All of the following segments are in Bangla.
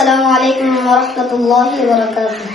السلام عليكم ورحمة الله وبركاته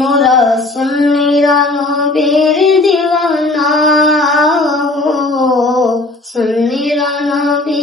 মোরা সুন্নিরা নবীর দিওয়ানা সুন্নিরা নবী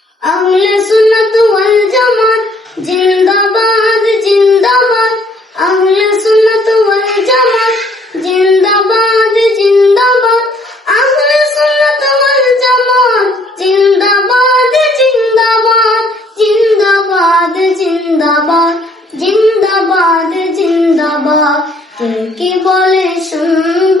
জিন্দাবাদ জিন্দাবাদ জিন্দাবাদ। কে কি বলে শুনব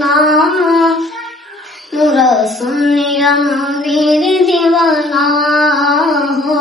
না? মোরা সুন্নিরা নদীর দিওয়ানা হো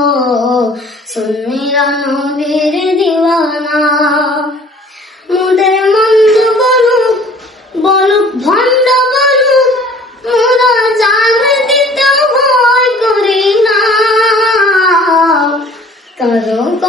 সুন্নিরা নদীর দিওয়ানা।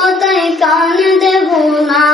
কথায় কান দেব না।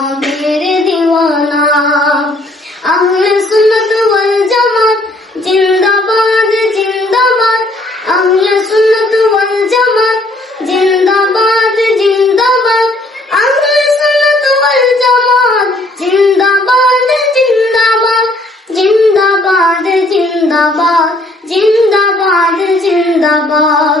जिंदाबाद जिंदाबाद जिंदाबाद।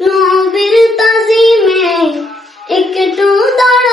नौ बिरताजी में एक टू दर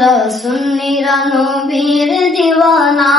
হলো সুন্নিরা নবীর দিওয়ানা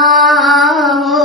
ও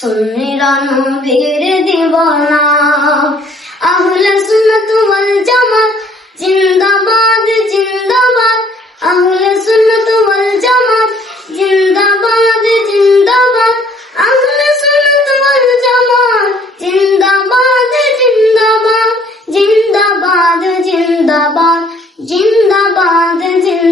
সুন্নিরা নবীর দিওয়ানা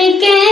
me can.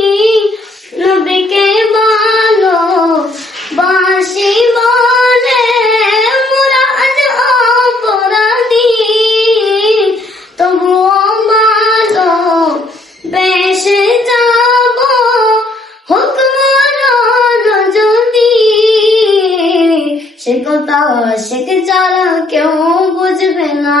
সে কথা সে যারা কেউ বুঝবে না।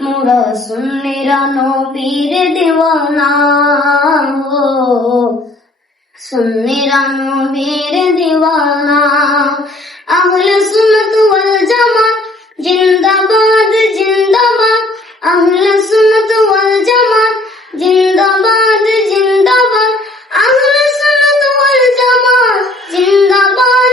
মোরা সুন্নিরা নবীর দেওয়ানা। ও, সুন্নিরা নবীর দেওয়ানা। আহলে সুন্নত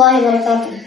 Bye, everyone. Thank you.